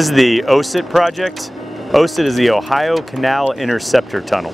This is the OCIT project. OCIT is the Ohio Canal Interceptor Tunnel.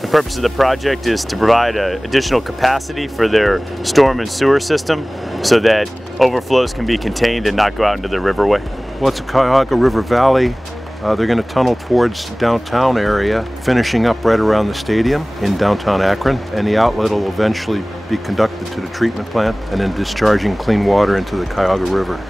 The purpose of the project is to provide additional capacity for their storm and sewer system so that overflows can be contained and not go out into the riverway. Well, it's a Cuyahoga River Valley. Uh, they're going to tunnel towards downtown area, finishing up right around the stadium in downtown Akron, and the outlet will eventually be conducted to the treatment plant and then discharging clean water into the Cuyahoga River.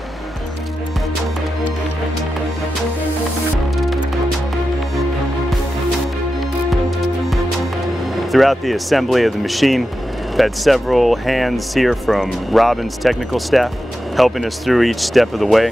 Throughout the assembly of the machine, we've had several hands here from Robbins' technical staff helping us through each step of the way.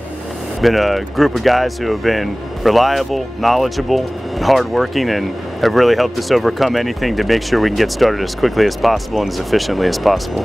Been a group of guys who have been reliable, knowledgeable, hardworking and have really helped us overcome anything to make sure we can get started as quickly as possible and as efficiently as possible.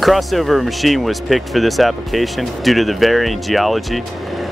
Crossover machine was picked for this application due to the varying geology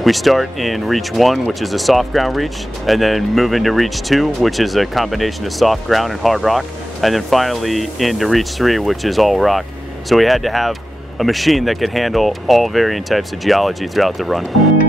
we start in reach one, which is a soft ground reach, and then move into reach two, which is a combination of soft ground and hard rock, and then finally into reach three, which is all rock. So we had to have a machine that could handle all varying types of geology throughout the run.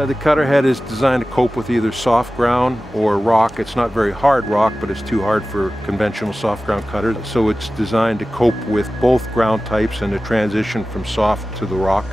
Uh, the cutter head is designed to cope with either soft ground or rock. It's not very hard rock, but it's too hard for conventional soft ground cutters. So it's designed to cope with both ground types and the transition from soft to the rock.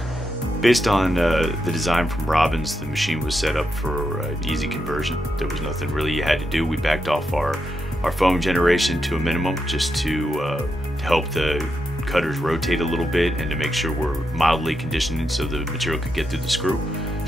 Based on uh, the design from Robbins, the machine was set up for an easy conversion. There was nothing really you had to do. We backed off our, our foam generation to a minimum just to, uh, to help the cutters rotate a little bit and to make sure we're mildly conditioning so the material could get through the screw.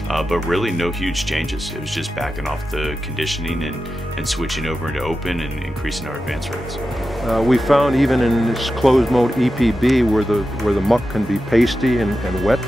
Uh, but really no huge changes. It was just backing off the conditioning and, and switching over into open and increasing our advance rates. Uh, we found even in this closed mode EPB where the, where the muck can be pasty and, and wet,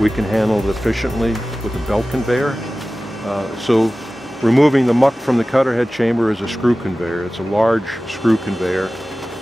we can handle it efficiently with a belt conveyor. Uh, so removing the muck from the cutter head chamber is a screw conveyor. It's a large screw conveyor.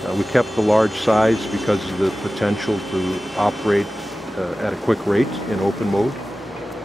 Uh, we kept the large size because of the potential to operate uh, at a quick rate in open mode.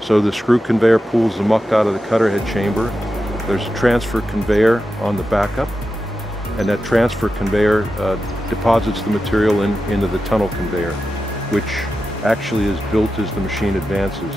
So the screw conveyor pulls the muck out of the cutter head chamber. There's a transfer conveyor on the backup, and that transfer conveyor uh, deposits the material in, into the tunnel conveyor, which actually is built as the machine advances.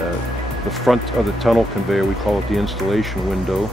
Uh, the front of the tunnel conveyor, we call it the installation window,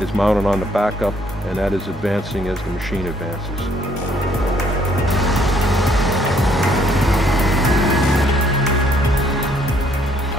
is mounted on the backup, and that is advancing as the machine advances.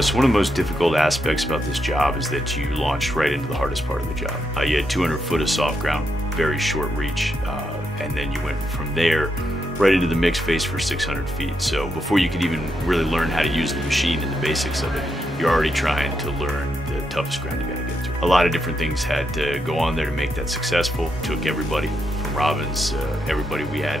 Uh, so one of the most difficult aspects about this job is that you launched right into the hardest part of the job. Uh, you had 200 foot of soft ground, very short reach, uh, and then you went from there right into the mixed face for 600 feet. So before you could even really learn how to use the machine and the basics of it, you're already trying to learn the toughest ground you gotta get through. A lot of different things had to go on there to make that successful. Took everybody from Robbins, uh, everybody we had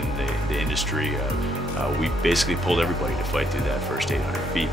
in the, the industry, uh, uh, we basically pulled everybody to fight through that first 800 feet.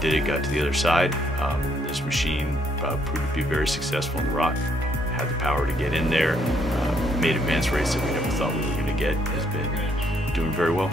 Did it, got to the other side. Um, this machine uh, proved to be very successful in the rock. Had the power to get in there, uh, made advance rates that we never thought we were going to get. Has been doing very well.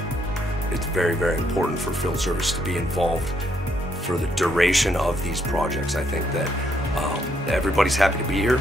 It's very, very important for field service to be involved for the duration of these projects. I think that um, everybody's happy to be here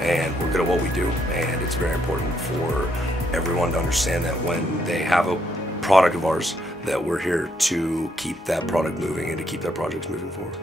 and we're good at what we do. And it's very important for everyone to understand that when they have a product of ours that we're here to keep that product moving and to keep that projects moving forward.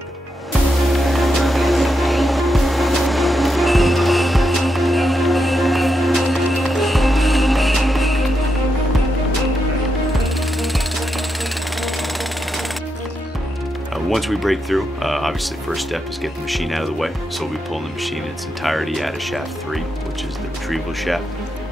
Uh, once we break through, uh, obviously first step is get the machine out of the way. So we'll be pulling the machine in its entirety out of shaft three, which is the retrieval shaft.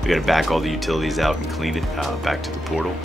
We gotta back all the utilities out and clean it uh, back to the portal.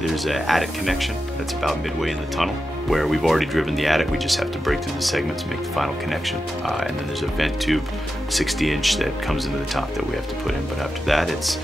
There's an adit connection that's about midway in the tunnel where we've already driven the adit. We just have to break through the segments, make the final connection. Uh, and then there's a vent tube, 60 inch, that comes into the top that we have to put in. But after that, it's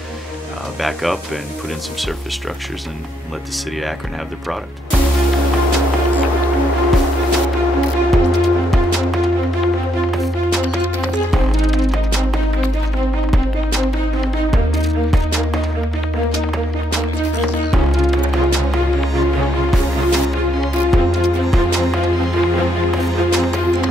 uh, back up and put in some surface structures and let the city of Akron have their product.